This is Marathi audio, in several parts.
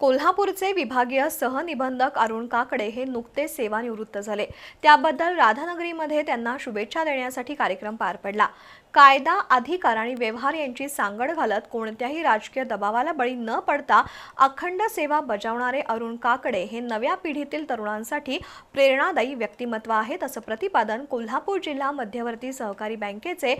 कोल्हापूरचे विभागीय सहनिबंधक अरुण काकडे हे नुकतेच सेवानिवृत्त झाले. त्याबद्दल राधानगरीमध्ये त्यांना शुभेच्छा देण्यासाठी कार्यक्रम पार पडला. कायदा अधिकार आणि व्यवहार यांची सांगड घालत कोणत्याही राजकीय दबावाला बळी न पडता अखंड सेवा बजावणारे अरुण काकडे हे नव्या पिढीतील तरुणांसाठी प्रेरणादायी व्यक्तिमत्व आहेत असं प्रतिपादन कोल्हापूर जिल्हा मध्यवर्ती सहकारी बँकेचे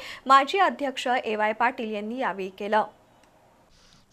माजी अध्यक्ष ए वाय पाटील यांनी यावेळी केलं.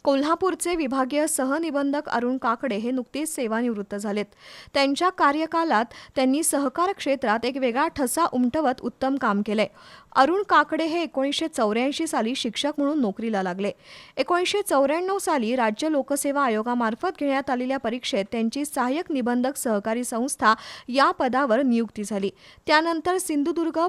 कोल्हापूरचे विभागीय सहनिबंधक अरुण काकडे हे नुकतेच सेवानिवृत्त झालेत. त्यांच्या कार्यकालात त्यांनी सहकार क्षेत्रात एक वेगळा ठसा उमटवत उत्तम काम केलंय. अरुण काकडे हे एकोणीसशे चौऱ्याऐंशी साली शिक्षक म्हणून नोकरीला लागले. एकोणीसशे चौऱ्याण्णव साली राज्य लोकसेवा आयोगामार्फत घेण्यात आलेल्या परीक्षेत त्यांची सहाय्यक निबंधक सहकारी संस्था या पदावर नियुक्ती झाली. त्यानंतर सिंधुदुर्ग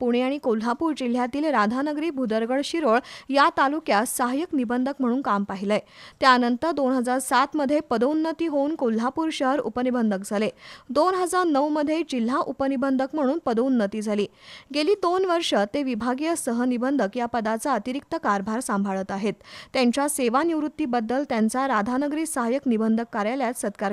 पुणे आणि कोल्हापूर जिल्ह्यातील राधानगरी भुदरगड शिरोळ या तालुक्यात सहाय्यक निबंधक म्हणून काम पाहिलंय. त्यानंतर दोन हजार सातमध्ये पदोन्नती होऊन कोल्हापूर शहर उपनिबंधक झाले. दोन हजार नऊमध्ये जिल्हा उपनिबंधक म्हणून पदोन्नती झाली. गेली दोन वर्ष ते विभागीय सहनिबंधक या पदाचा अतिरिक्त कारभार सांभाळत आहेत. त्यांच्या सेवानिवृत्तीबद्दल त्यांचा राधानगरी सहाय्यक निबंधक कार्यालयात सत्कार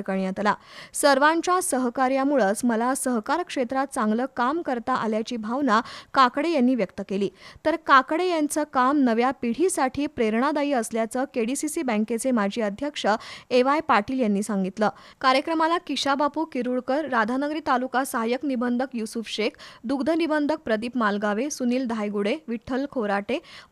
करण्यात आला. सर्वांच्या सहकार्यामुळंच मला सहकार क्षेत्रात चांगलं काम करता आल्याची भावना काकडे यांनी व्यक्त केली. तर काकडे यांचं काम नव्या पिढीसाठी प्रेरणादायी असल्याचं केडीसीसी बँकेचे माजी अध्यक्ष ए वाय पाटील यांनी सांगितलं. कार्यक्रमाला किशाबापू किरुळकर राधानगरी तालुका सहाय्यक निबंधक युसुफ शेख दुग्ध निबंधक प्रदीप मालगावे सुनील धायगुडे विठ्ठल खोराटे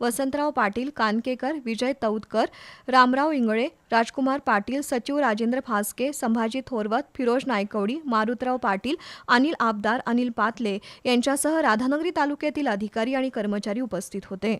वसंतराव पाटील कानकेकर विजय तौदकर रामराव इंगळे राजकुमार पाटील सचिव राजेंद्र फासके संभाजी थोरवत फिरोज नायकवडी मारुतराव पाटील अनिल आबदार अनिल पातले यांच्यासह राधानगरी तालुक्यातील अधिकारी आणि कर्मचारी उपस्थित होते.